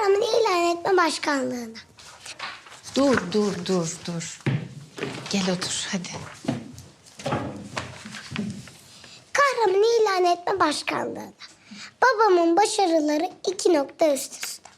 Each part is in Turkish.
Kahraman ilan etme başkanlığına. Dur, dur, dur, dur. Gel otur, hadi. Kahraman ilan etme başkanlığına. Babamın başarıları iki nokta üst üste.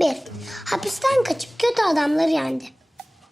Bir, hapisten kaçıp kötü adamları yendi.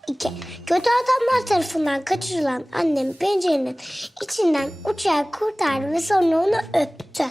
İki, kötü adamlar tarafından kaçırılan annem pencerenin içinden uçarak kurtardı ve sonra onu öptü.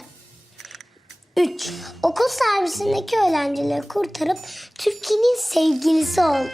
Üç, okul servisindeki öğrencileri kurtarıp Türkiye'nin sevgilisi oldu.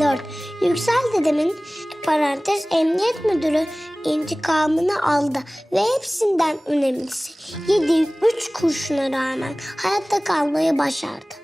Dört, Yüksel dedemin parantez emniyet müdürü intikamını aldı ve hepsinden önemlisi yediği üç kurşuna rağmen hayatta kalmayı başardı.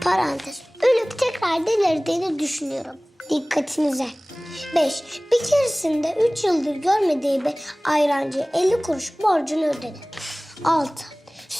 Parantez, ölüp tekrar delirdiğini düşünüyorum. Dikkatinize. 5. Bir keresinde 3 yıldır görmediği bir ayrancıya 50 kuruş borcunu ödedi. 6.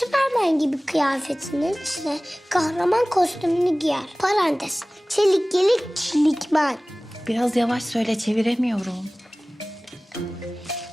Süpermen gibi kıyafetinin içine kahraman kostümünü giyer. Parantez. Çelik gelik çelikmen. Biraz yavaş söyle, çeviremiyorum.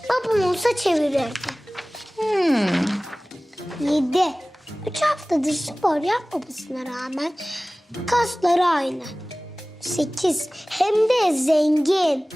Babam olsa çevirirdi. Hmm. 7. 3 haftadır spor yapmamasına rağmen kasları aynı. 8. Hem de zengin.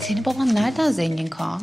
Seni baban nereden zengin Kaan?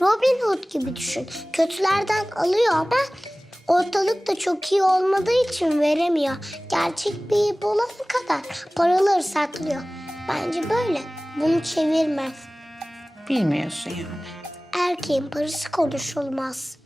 Robin Hood gibi düşün. Kötülerden alıyor ama ortalıkta çok iyi olmadığı için veremiyor. Gerçek bir bulana kadar paraları saklıyor. Bence böyle. Bunu çevirmez. Bilmiyorsun yani. Erkeğin parası konuşulmaz.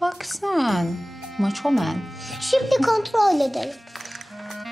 Bak sen, maço man. Şimdi kontrol edelim.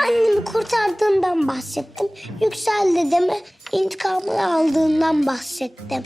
Annemi kurtardığından bahsettim. Yüksel dedemi intikamını aldığından bahsettim.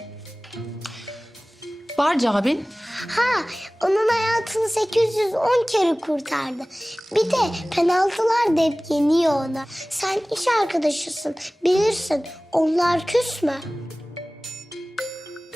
Barca abin? Ha, onun hayatını 810 kere kurtardı. Bir de penaltılar da hep yeniyor ona. Sen iş arkadaşısın, bilirsin. Onlar küs mü?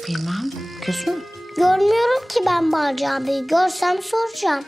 Bilmem, küs mü? Görmüyorum ki ben Barca abiyi. Görsem soracağım.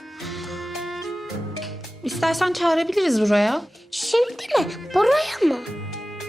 İstersen çağırabiliriz buraya. Şimdi mi? Buraya mı?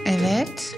Evet.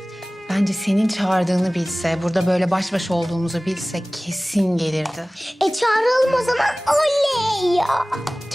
Bence senin çağırdığını bilse, burada böyle baş başa olduğumuzu bilse kesin gelirdi. E çağıralım o zaman. Oley ya.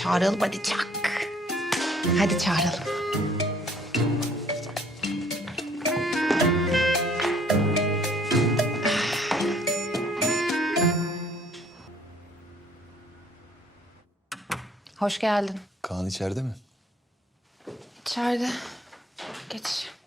Çağıralım hadi çak. Hadi çağıralım. Hoş geldin. Kaan içeride mi? İçeride. Geç.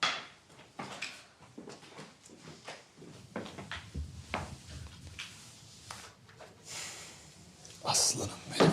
Aslanım benim.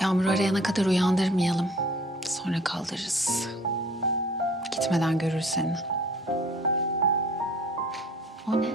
Yağmur arayana kadar uyandırmayalım. Sonra kaldırırız. Gitmeden görür seni. O ne?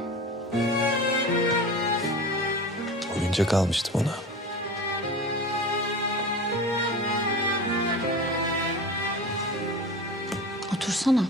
Oyuncak almıştım ona. Otursana.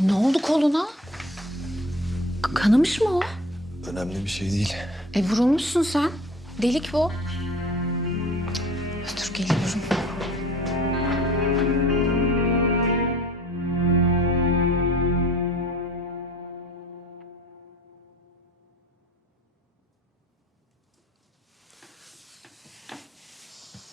Ne oldu koluna? K- Kanamış mı o? Önemli bir şey değil. E vurulmuşsun sen. Delik bu. Dur geliyorum.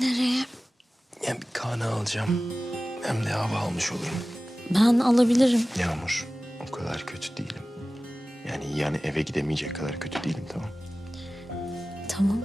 Nereye? Ya bir Kaan'ı alacağım. Hem de hava almış olurum. Ben alabilirim. Yağmur, o kadar kötü değilim. Yani yani eve gidemeyecek kadar kötü değilim tamam. Tamam.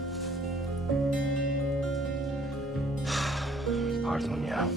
Pardon ya.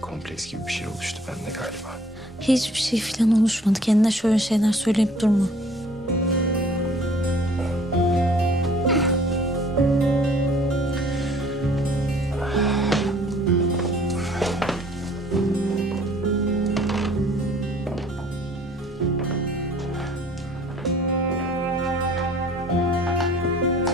Kompleks gibi bir şey oluştu bende galiba. Hiçbir şey falan oluşmadı. Kendine şöyle şeyler söyleyip durma.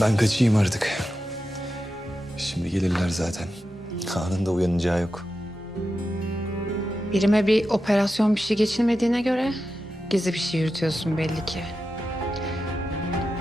Ben kaçayım artık. Şimdi gelirler zaten. Kaan'ın da uyanacağı yok. Birime bir operasyon bir şey geçilmediğine göre gizli bir şey yürütüyorsun belli ki.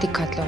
Dikkatli ol.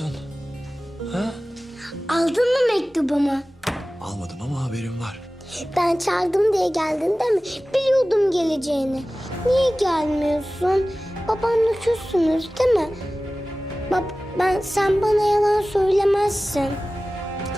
Yapıyorsun? Ha? Aldın mı mektubumu? Almadım ama haberim var. Ben çağırdım diye geldin değil mi? Biliyordum geleceğini. Niye gelmiyorsun? Babamla küssünüz değil mi? Bab ben sen bana yalan söylemezsin.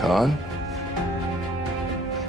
Kaan.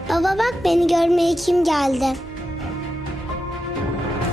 Baba bak beni görmeye kim geldi?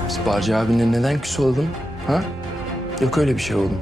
Biz Barcı abinle neden küs oldun? Ha? Yok öyle bir şey oğlum.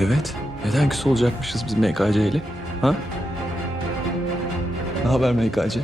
Evet. Neden küs olacakmışız biz MKC ile? Ha? Ne haber MKC?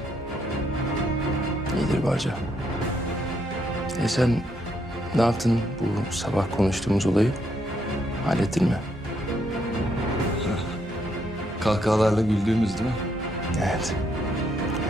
İyidir Barca. E sen ne yaptın bu sabah konuştuğumuz olayı? Hallettin mi? Kahkahalarla güldüğümüz değil mi? Evet.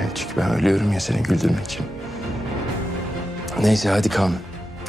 Evet çünkü ben ölüyorum ya seni güldürmek için. Neyse hadi kan.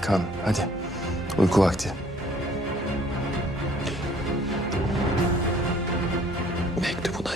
Kan hadi. Uyku vakti.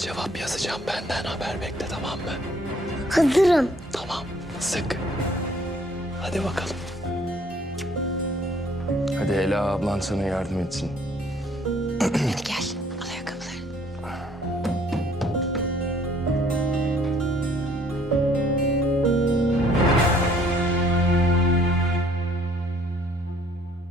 Cevap yazacağım benden haber bekle tamam mı? Hazırım. Tamam. Sık. Hadi bakalım. Hadi Ela ablan sana yardım etsin. Hadi gel. Al ayakkabıları.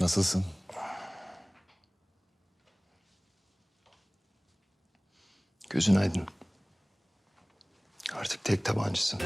Nasılsın? Gözün aydın. Artık tek tabancısın.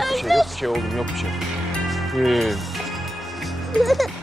Yok bir şey, yok bir şey oğlum, yok bir şey. Ee,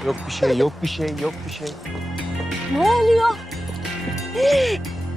yok bir şey, yok bir şey, yok bir şey. Ne oluyor?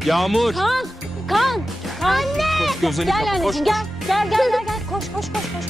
Yağmur! Kan, kan. Anne. Koş, gözünü Gel koş, anneciğim gel. Gel gel gel gel. Koş koş koş koş.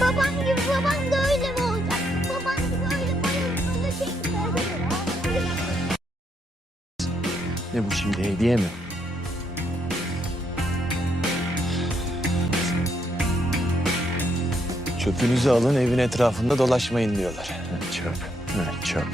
babam gibi babam da öyle mi olacak? Babam gibi öyle bayılıp öyle şey Ne bu şimdi, hediye mi? Çöpünüzü alın evin etrafında dolaşmayın diyorlar. Çöp, evet, çöp.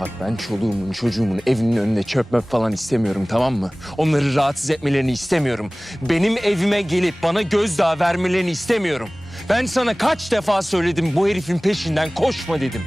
Bak ben çoluğumun, çocuğumun evinin önünde çöp möp falan istemiyorum tamam mı? Onları rahatsız etmelerini istemiyorum. Benim evime gelip bana gözdağı vermelerini istemiyorum. Ben sana kaç defa söyledim bu herifin peşinden koşma dedim.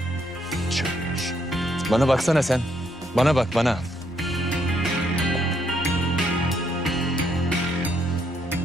Çöpmüş. Bana baksana sen. Bana bak bana.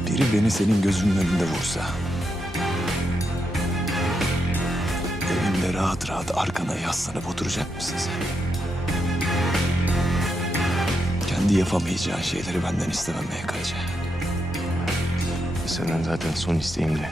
Biri beni senin gözünün önünde vursa. Rahat rahat arkana yaslanıp oturacak mısın sen? Kendi yapamayacağın şeyleri benden istemem MKC. Senin zaten son isteğim de.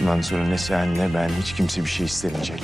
Bundan sonra ne sen ne ben hiç kimse bir şey istemeyecek.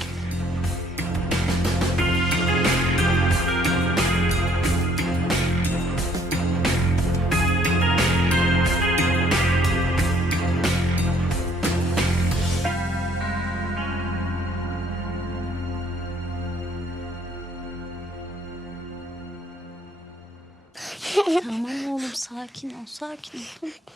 Tamam oğlum sakin ol sakin ol.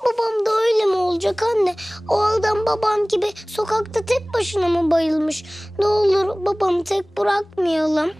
Babam da öyle mi olacak anne? O adam babam gibi sokakta tek başına mı bayılmış? Ne olur babamı tek bırakmayalım.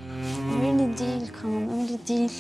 Öyle değil Kaan öyle değil.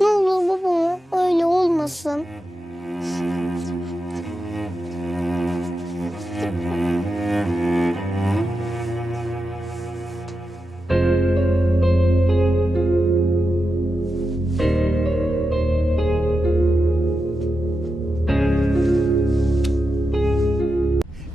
Ne olur babam öyle olmasın.